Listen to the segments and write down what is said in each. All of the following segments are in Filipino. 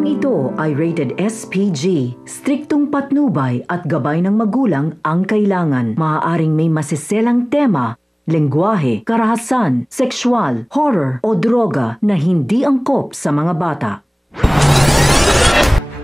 Programang ito ay rated SPG. Striktong patnubay at gabay ng magulang ang kailangan. Maaaring may masiselang tema, lengguwahe, karahasan, sexual, horror o droga na hindi angkop sa mga bata.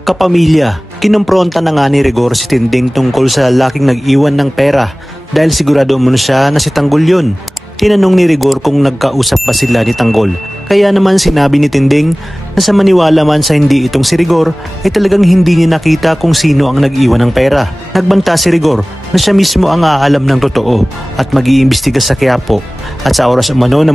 Kapamilya, kinumpronta na nga ni Rigor si Tinding tungkol sa laking nag-iwan ng pera dahil sigurado mo siya na si Tanggol yun. Tinanong ni Rigor kung nagkausap ba sila ni Tanggol. Kaya naman sinabi ni Tinding na sa maniwala man sa hindi itong si Rigor ay talagang hindi niya nakita kung sino ang nag-iwan ng pera. Nagbanta si Rigor na siya mismo ang aalam ng totoo at mag-iimbestiga sa Quiapo. At sa oras umano na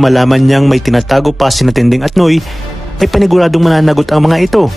malaman niyang may tinatago pa si Tinding at Noy ay paniguradong mananagot ang mga ito.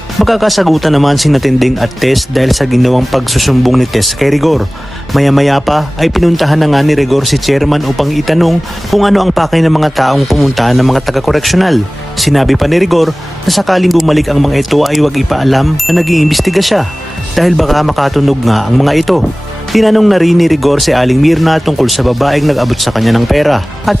Magkakasagutan naman si Natinding at Tess dahil sa ginawang pagsusumbong ni Tess kay Rigor. Maya-maya pa ay pinuntahan na nga ni Rigor si chairman upang itanong kung ano ang pakay ng mga taong pumuntahan ng mga taga-koreksyonal. Sinabi pa ni Rigor na sakaling bumalik ang mga ito ay huwag ipaalam na nag-iimbestiga siya dahil baka makatunog nga ang mga ito. Tinanong na rin ni Rigor si Aling Mirna tungkol sa babaeng nag-abot sa kanya ng pera at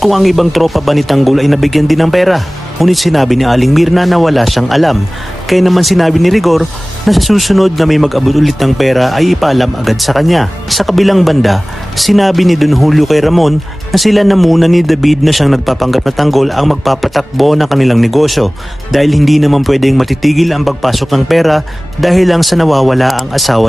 kung ang ibang tropa ba ni Tanggol ay nabigyan din ng pera. Ngunit sinabi ni Aling Mirna na wala siyang alam. Kaya naman sinabi ni Rigor na sa susunod na may mag-abot ulit ng pera ay ipaalam agad sa kanya. Sa kabilang banda, sinabi ni Don Julio kay Ramon na sila na muna ni David na siyang nagpapanggap na tanggol ang magpapatakbo ng kanilang negosyo dahil hindi naman pwedeng matitigil ang pagpasok ng pera dahil lang sa nawawala ang asawa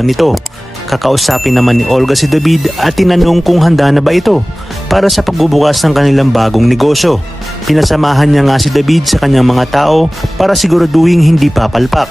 nito. Kakausapin naman ni Olga si David at tinanong kung handa na ba ito para sa pagbubukas ng kanilang bagong negosyo. Pinasamahan niya nga si David sa kanyang mga tao para siguraduhin hindi papalpak.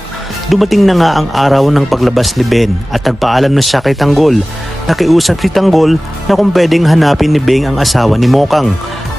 Dumating na nga ang araw ng paglabas ni Ben at nagpaalam na siya kay Tanggol. Nakiusap si Tanggol na kung pwedeng hanapin ni Beng ang asawa ni Mokang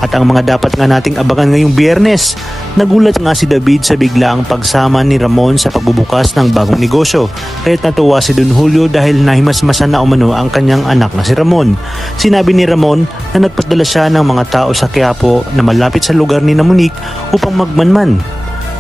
at ang mga dapat nga nating abangan ngayong biyernes. Nagulat nga si David sa biglaang pagsama ni Ramon sa pagbubukas ng bagong negosyo. Kaya't natuwa si Don Julio dahil nahimasmasan na umano ang kanyang anak na si Ramon. Sinabi ni Ramon na nagpadala siya ng mga tao sa Quiapo na malapit sa lugar ni na Monique upang magmanman.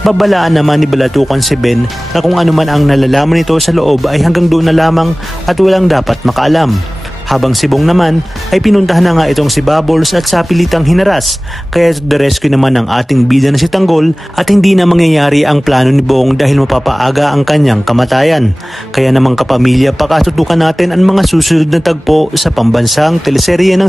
Babalaan naman ni Balatukan si Ben na kung ano man ang nalalaman nito sa loob ay hanggang doon na lamang at walang dapat makaalam. Habang si Bong naman ay pinuntahan na nga itong si Bubbles at sa pilitang hinaras. Kaya the rescue naman ng ating bida na si Tanggol at hindi na mangyayari ang plano ni Bong dahil mapapaaga ang kanyang kamatayan. Kaya namang kapamilya pakatutukan natin ang mga susunod na tagpo sa pambansang teleserye ng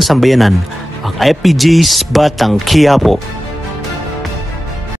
sambayanan, ang FPG's Batang Quiapo.